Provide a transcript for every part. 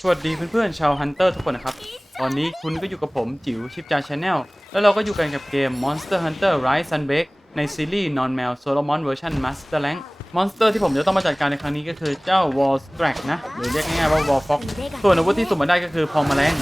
สวัสดีเพื่อนๆชาวฮันเตอร์ทุกคนนะครับ ตอนนี้คุณก็อยู่กับผมจิ๋วชิปจาชาแนลแล้วเราก็อยู่กันกับเกม Monster Hunter Rise Sunbreak ในซีรีส์ Non m a l Solomon Version Master Rank มอนสเตอร์ที่ผมจะต้องมาจัดการในครั้งนี้ก็คือเจ้า Wall Strike นะ หรือเรียกง่ายๆว่า Wall Fox ส่วนอาวุธที่สุ่มมาได้ก็คือพองแมลง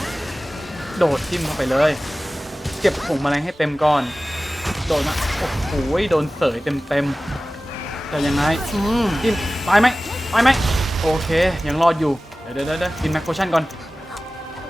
โดดทิ่มเข้าไปเลย เก็บผงแมลงให้เต็มก่อน โดดมาโอ้โหโดนเสยเต็มๆแต่ยังไงอืมทิ่มตายไหมตายไหมโอเค ยังรอดอยู่ เดี๋ยวเดี๋ยวเดี๋ยวกินแมคโคชั่นก่อน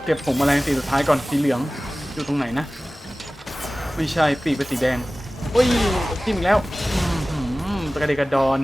เก็บผงแมลงสีสุดท้ายก่อนสีเหลืองอยู่ตรงไหนนะ ไม่ใช่ปีกเป็นสีแดงโอ้ยจิ้มอีกแล้วหือตะกระเดกกระดอน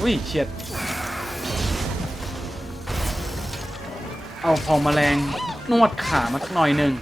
อุ้ยเฉียด เอาพองแมลงนวดขามาสักหน่อยหนึ่ง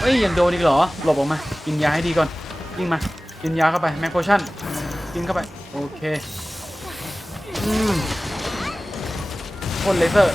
เฮ้ยยังโดนอีกเหรอ หลบออกมา กินยาให้ดีก่อน ยิงมา กินยาเข้าไป แมคโคชั่น กินเข้าไป โอเคอืมพ่นเลเซอร์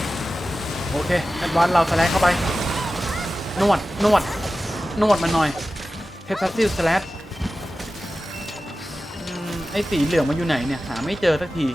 โอเคแอดวานเราสแลชเข้าไป นวด นวด นวดมันหน่อยเทปซิลสแลชไอสีเหลืองมันอยู่ไหนเนี่ย หาไม่เจอสักที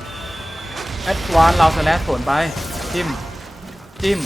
แอดวานเราสแลชสวนไป จิ้ม จิ้ม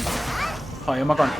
ถอยออกมาก่อน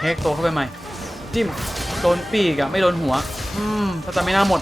เฮกโตเข้าไปใหม่ จิ้ม โดนปีกอะไม่โดนหัว อืมสตามิน่าหมด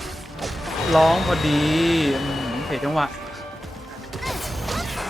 ร้องพอดีเสียจังหวะ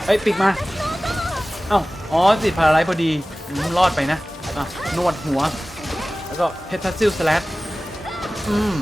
เอ้ยปีกมาเอ้าอ๋อติดพาราไลพอดีรอดไปนะอะนวดหัว แล้วก็เพทัสซิลสแลชอืม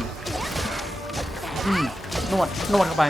อืมนวดนวดเข้าไป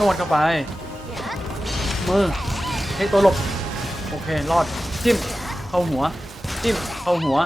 นวดเข้าไป มือเทคตัวหลบ โอเค รอด จิ้ม เข้าหัว จิ้ม เข้าหัว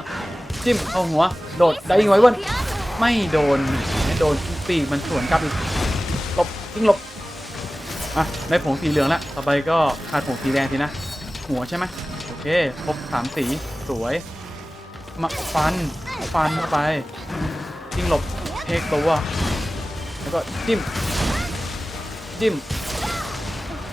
จิ้ม เข้าหัว โดด ได้ยิงไว้เว้นไม่โดนไม่โดน ปีกมันสวนกลับอีกหลบยิงหลบอะได้ผงสีเหลืองแล้วต่อไปก็ขาดผงสีแดงทีนะ หัวใช่ไหมโอเคครบสามสีสวยมาฟันฟันเข้าไปยิงหลบเทคตัวแล้วก็จิ้ม จิ้ม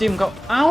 จิ้มก็เอ้า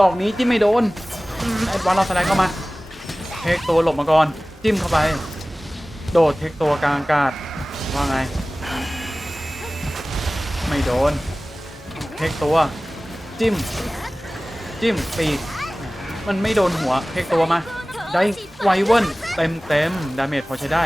ดอกนี้จิ้มไม่โดนไอ้บอลเราสไลด์เข้ามา เทคตัวหลบมาก่อน จิ้มเข้าไป โดดเทคตัวกลางอากาศว่าไง โดนเทคตัว จิ้ม จิ้มปีกมันไม่โดนหัวเทคตัวมา ได้ไวเวิร์นเต็มเต็มดาเมจพอใช้ได้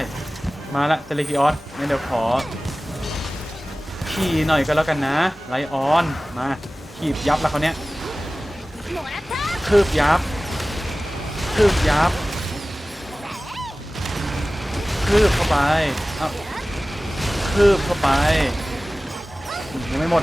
มาละเซเลกิออสงั้นเดี๋ยวขอ ขี่หน่อยก็แล้วกันนะ ไลออน มาขีบยับแล้วเขาเนี้ยคืบยับคืบยับคืบเข้าไปอ้าคืบเข้าไป ยังไม่หมด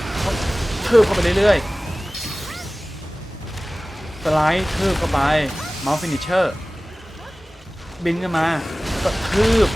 คืบเข้าไปเรื่อยๆสไลด์คืบเข้าไปเมาส์ฟินิชเชอร์บินขึ้นมาก็คืบ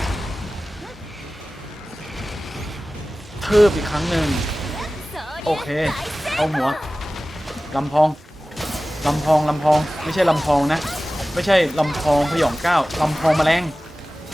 คืบอีกครั้งหนึ่งโอเค เอาหัวลำพองลำพองลำพองไม่ใช่ลำพองนะ ไม่ใช่ลำพองพยองเก้าลำพองแมลง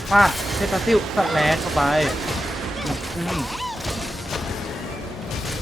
ฟาดเทปซิลสแลชเข้าไป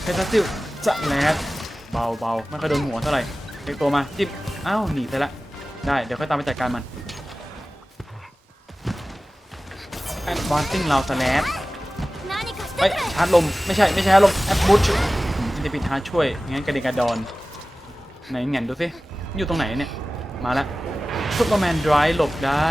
อืมเทปซิลสแลชเบาเบาไม่ค่อยโดนหัวเท่าไหร่เล็กตัวมาจิ้มอ้าวหนีไปละได้เดี๋ยวค่อยตามไปจัดการมัน advancing เราสแลชเอ้ยชาร์จลม ไม่ใช่ ไม่ใช่ชาร์จลมแอปบูชมันจะปิดฮาช่วย งั้นกระเด็นกระดอน ไหนเง่นดูสิ อยู่ตรงไหนเนี่ย มาแล้วซุปเปอร์แมนดรายหลบได้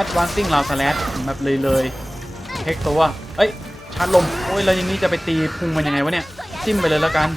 Advancing เราสแลชแบบเลยเลยเทคตัวเอ้ย ชาร์จลมโอ้ยแล้วอย่างนี้จะไปตีพุงมันยังไงวะเนี่ยจิ้มไปเลยแล้วกัน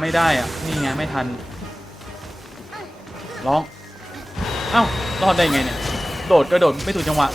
ไม่ได้อะนี่ไงไม่ทันร้องเอ้ารอดได้ไงเนี่ยโดดก็โดดไม่ถูกจังหวะ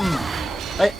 อืมเอ้ย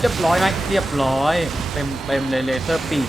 เรียบร้อยไหมเรียบร้อยเต็มเต็มเลยเลเซอร์ปีก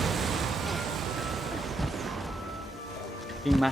ยิงมา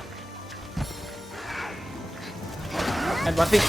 แอดวานซิ่ง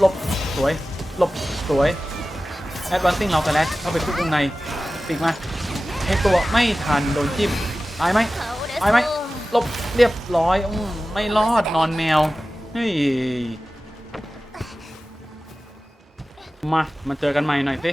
หลบสวยหลบสวย แอดวานซิ่งเราสแลชเข้าไปคุกวงในปีกมาเทคตัวไม่ทันโดนจิ้มตายไหมตายไหมลบเรียบร้อยอไม่รอดนอนแมวเฮ้ยมา มาเจอกันใหม่หน่อยสิ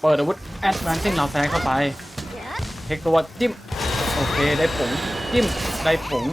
เปิดอาวุธ Advancing เราแซงเข้าไปเทคตัวจิ้ม โอเค ได้ผงจิ้ม ได้ผง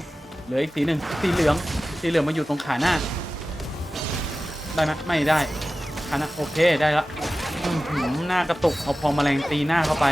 เหลืออีกสีหนึ่งสีเหลือง สีเหลืองมาอยู่ตรงขาหน้า ได้ไหมไม่ได้ ขาหน้าโอเคได้ละหือหน้ากระตุกเอาพองแมลงตีหน้าเข้าไป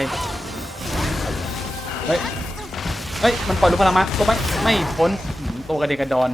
เฮ้ย เฮ้ย มันปล่อยลูกพลังมาลงไปไม่พ้นตัวกระเดกกระดอน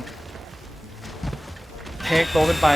เทคโตขึ้นไป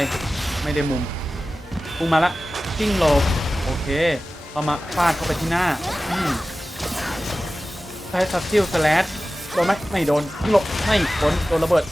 ไม่ได้มุมปุงมาละกิ้งโลบโอเคเอามาฟาดเข้าไปที่หน้า อืมใช้ซัตซิลสแลชโดนไหมไม่โดนกิ้งโลบไม่พ้นโดนระเบิด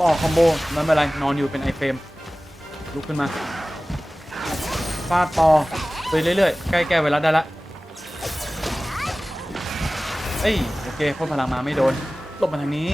ต่อคอมโบไม่เป็นไร นอนอยู่เป็นไอเฟรมลุกขึ้นมา ฟาดต่อไปเรื่อยๆ ใกล้แก้เวลาได้ละเอ้ยโอเคพ่นพลังมาไม่โดนหลบมาทางนี้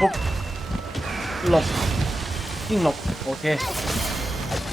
ปุ๊บหลบยิ่งหลบโอเค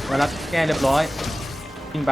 เวลาแก้เรียบร้อยยิงไป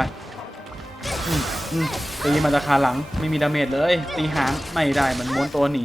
ตีมานจะคาหลังไม่มีดาเมจเลย ตีหางไม่ได้มันม้วนตัวหนี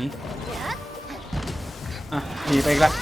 อะหนีไปอีกแล้ว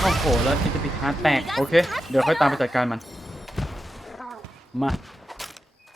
โอ้โห แล้วจิตปิดฮาร์ดแตก โอเค เดี๋ยวค่อยตามไปจัดการมัน มา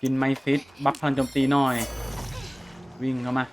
กินไมฟิตบัฟพลังโจมตีหน่อย วิ่งเข้ามา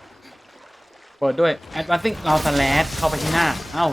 เปิดด้วย advancing เราสแลดเข้าไปที่หน้า เอ้า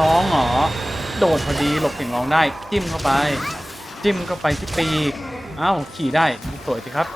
ร้องเหรอ โดดพอดี หลบเสียงร้องได้ จิ้มเข้าไป จิ้มเข้าไปที่ปีก เอ้า ขี่ได้ สวยสิครับ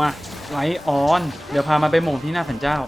มาไลท์ออน เดี๋ยวพามาไปหม่งที่หน้าสันเจ้า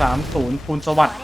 สามศูนย์คูณสวัสดิ์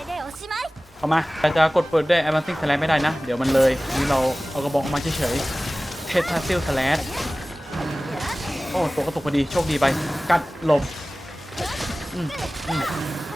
เข้ามาแต่จะกดเปิดได้วยแอดวานซิ่งแสลไม่ได้นะ เดี๋ยวมันเลยนี่เราเอากระบอกมาเฉยๆเทสทาซิลแสลโอ้ตัวกระตุกพอดีโชคดีไป กัดหลบ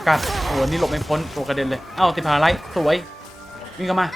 กัดโอ้นี่หลบไม่พ้นตัวกระเด็นเลย เอ้าติพาไลสวย วิ่งเข้ามา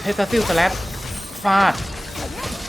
เทสซิลสแลปฟาด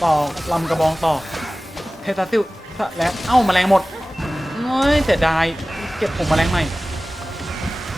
ต่อลำกระบองต่อ เทสซิลสแลปเอ้ามาแรงหมดเฮ้ยเสียดาย เก็บผงแมลงใหม่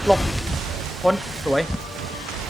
หลบพ้นสวย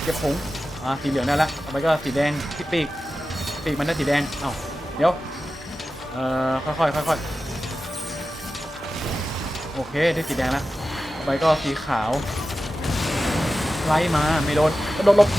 เก็บผงอ่าสีเหลืองได้ละต่อไปก็สีแดงที่ปีกปีกมันได้สีแดงเอ้าเดี๋ยวเอ่อค่อยๆค่อยๆโอเคได้สีแดงแล้วต่อไปก็สีขาวไล่มาไม่โดนกระโดดลบ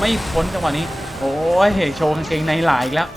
ไม่พ้นจังหวะนี้ โอ้ยโชว์กางเกงในหลายอีกแล้ว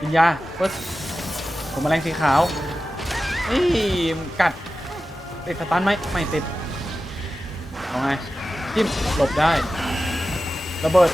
กินยาปึ๊บผมแมลงสีขาวเอ้ยกัด ติดสตันไหมไม่ติด เอาไงจิ้มหลบได้ ระเบิด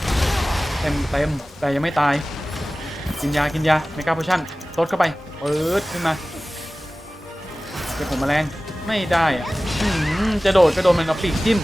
เต็มเต็มแต่ยังไม่ตาย กินยากินยาเมกาโพชั่นลดเข้าไปเปิดขึ้นมาเก็บผมแมลงไม่ได้จะโดดก็โดนมันเอาปีกจิ้ม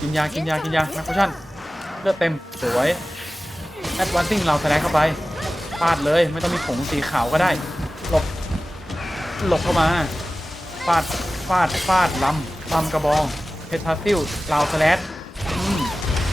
กินยากินยากินยาแมกโพชั่นเลือดเต็มสวยแอดวานซิ่งเราแสดงเข้าไปฟาดเลย ไม่ต้องมีผงสีขาวก็ได้ หลบ หลบเข้ามา ฟาด ฟาด ฟาดลำลำกระบอง เพชรพาซิลลาวสแลดอืม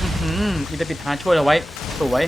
อื้อหืออินเตอร์ปิดฮาช่วยเราไว้ สวย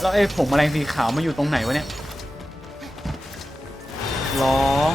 แล้วไอ้ผงแมลงสีขาวมาอยู่ตรงไหนวะเนี่ย ร้อง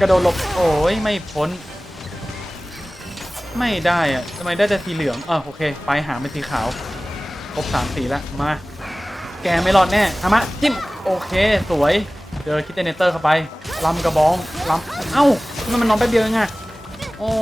กระโดดหลบ โอ้ย ไม่พ้น ไม่ได้อะทำไมได้แต่สีเหลืองอะโอเค ไปหาเป็นสีขาว ครบสามสีแล้ว มา แกไม่รอดแน่อามะจิ้ม โอเค สวย เจอคิดเนเตอร์เข้าไปลำกระบองลำเอ้ามันมันนอนแป๊บเดียวเองอะโอ้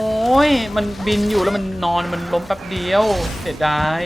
ย มันบินอยู่แล้วมันนอนมันล้มแป๊บเดียว เสียดาย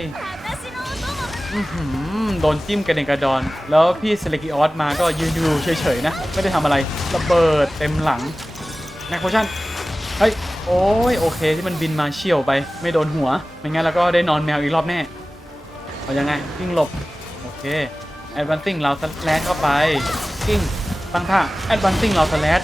โดนจิ้มกระเด็นกระดอน แล้วพี่เซเลกิออสมาก็ยืนอยู่เฉยๆนะ ไม่ได้ทำอะไรระเบิดเต็มหลังนักโพชั่นเฮ้ย โอ้ย โอเคที่มันบินมาเฉี่ยวไป ไม่โดนหัว ไม่งั้นเราก็ได้นอนแมวอีกรอบแน่ เอาอยัางไงวิ่งหลบ โอเค advancing เราสแลชเข้าไปกิ้งตั้งท่า advancing เราสแลช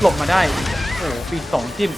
หลบมาได้ โอ้โหปีสองจิ้ม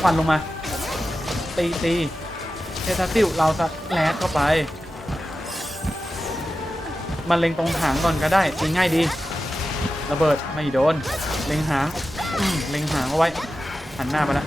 ควันลงมา ตีตีเทสซิลเราสแลชเข้าไป มันเล็งตรงหางก่อนก็ได้ยิงง่ายดี ระเบิดไม่โดน เล็งหางเล็งหางเอาไว้ หันหน้าไปละ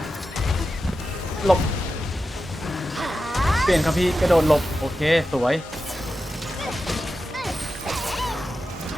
หลบ เปลี่ยนครับพี่กระโดดหลบ โอเค สวย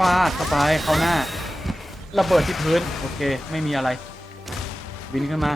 ฟาดเข้าไปเข้าหน้า ระเบิดที่พื้น โอเค ไม่มีอะไร บินขึ้นมา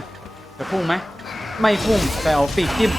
จะพุ่งไหม ไม่พุ่ง แต่เอาปีกจิ้ม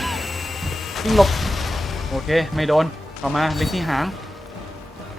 จิ้มหลบ โอเค ไม่โดน ต่อมาเล็งที่หาง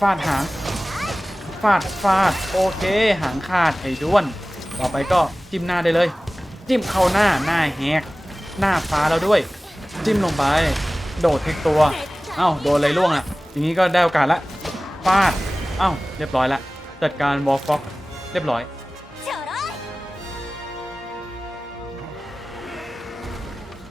ฟาดหาง ฟาด ฟาด โอเค หางขาดไอ้ด้วน ต่อไปก็จิ้มหน้าได้เลย จิ้มเข้าหน้า หน้าแหก หน้าฟ้าแล้วด้วย จิ้มลงไป โดดเทคตัว เอ้า โดนอะไรล่วงอะอย่างนี้ก็ได้โอกาสละฟาด อ้าวเรียบร้อยละจัดการวอลฟ็อกเรียบร้อย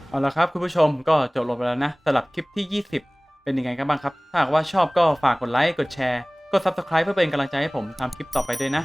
เอาละครับคุณผู้ชมก็จบลงไปแล้วนะสำหรับคลิปที่ 20 เป็นยังไงกันบ้างครับ ถ้าหากว่าชอบก็ฝากกดไลค์กดแชร์กด Subscribe เพื่อเป็นกำลังใจให้ผมทำคลิปต่อไปด้วยนะ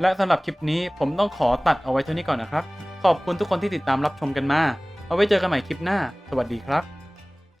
และสำหรับคลิปนี้ผมต้องขอตัดเอาไว้เท่านี้ก่อนนะครับ ขอบคุณทุกคนที่ติดตามรับชมกันมา เอาไว้เจอกันใหม่คลิปหน้า สวัสดีครับ